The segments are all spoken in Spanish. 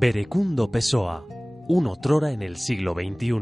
Berecundo Pessoa, un otrora en el siglo XXI.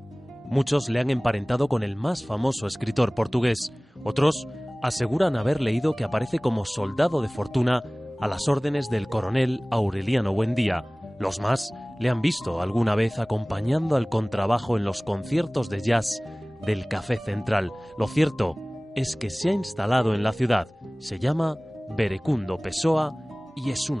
Muchos le han emparentado con el más famoso escritor portugués, otros aseguran haber leído que aparece como soldado de fortuna a las órdenes del coronel Aureliano Buendía. Los más le han visto alguna vez acompañando al contrabajo en los conciertos de jazz del Café Central. Lo cierto es que se ha instalado en la ciudad. Se llama Berecundo Pessoa y es un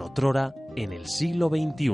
otrora en el siglo XXI.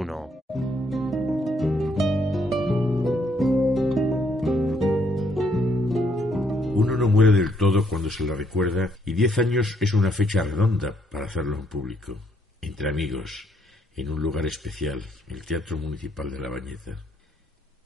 Uno no muere del todo cuando se lo recuerda y diez años es una fecha redonda para hacerlo en público, entre amigos, en un lugar especial, el Teatro Municipal de La Bañeza.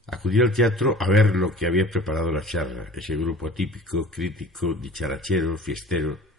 Acudí al teatro a ver lo que había preparado la charla, ese grupo atípico, crítico, dicharachero, fiestero,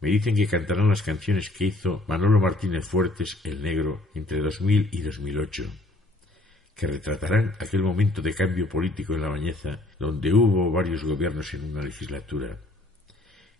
me dicen que cantarán las canciones que hizo Manolo Martínez Fuertes, el negro, entre 2000 y 2008, que retratarán aquel momento de cambio político en la Bañeza, donde hubo varios gobiernos en una legislatura.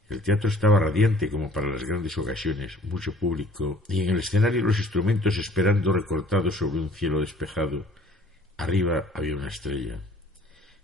El teatro estaba radiante como para las grandes ocasiones, mucho público, y en el escenario los instrumentos esperando recortados sobre un cielo despejado. Arriba había una estrella.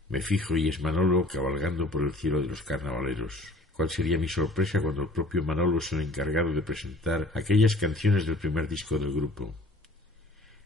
Me fijo y es Manolo cabalgando por el cielo de los carnavaleros. ¿Cuál sería mi sorpresa cuando el propio Manolo es el encargado de presentar aquellas canciones del primer disco del grupo?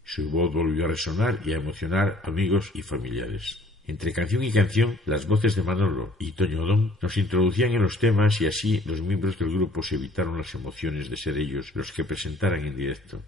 Su voz volvió a resonar y a emocionar amigos y familiares. Entre canción y canción, las voces de Manolo y Toño Don nos introducían en los temas y así los miembros del grupo se evitaron las emociones de ser ellos los que presentaran en directo.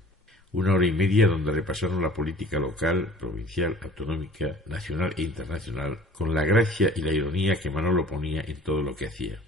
Una hora y media donde repasaron la política local, provincial, autonómica, nacional e internacional, con la gracia y la ironía que Manolo ponía en todo lo que hacía.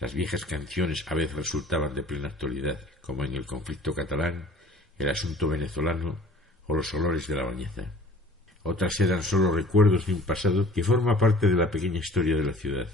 Las viejas canciones a veces resultaban de plena actualidad, como en el conflicto catalán, el asunto venezolano o los olores de la bañeza. Otras eran solo recuerdos de un pasado que forma parte de la pequeña historia de la ciudad.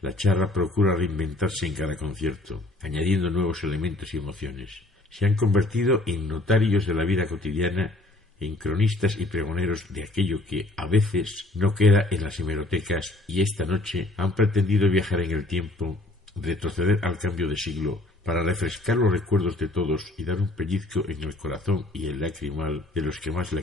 La charla procura reinventarse en cada concierto, añadiendo nuevos elementos y emociones. Se han convertido en notarios de la vida cotidiana en cronistas y pregoneros de aquello que a veces no queda en las hemerotecas y esta noche han pretendido viajar en el tiempo, retroceder al cambio de siglo, para refrescar los recuerdos de todos y dar un pellizco en el corazón y el lacrimal de los que más la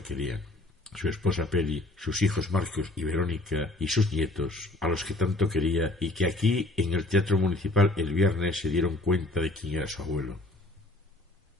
querían. Su esposa Peli, sus hijos Marcos y Verónica y sus nietos, a los que tanto quería y que aquí en el Teatro Municipal el viernes se dieron cuenta de quién era su abuelo.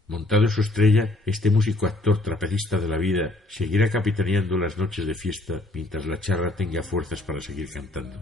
Montado en su estrella, este músico actor trapecista de la vida seguirá capitaneando las noches de fiesta mientras la charra tenga fuerzas para seguir cantando.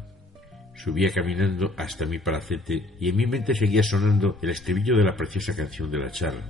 Subía caminando hasta mi palacete y en mi mente seguía sonando el estribillo de la preciosa canción de la charra.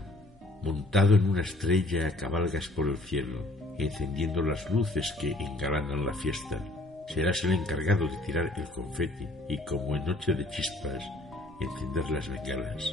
Montado en una estrella cabalgas por el cielo, encendiendo las luces que engalanan la fiesta. Serás el encargado de tirar el confeti y, como en noche de chispas, encender las bengalas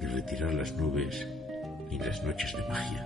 y retirar las nubes y las noches de magia.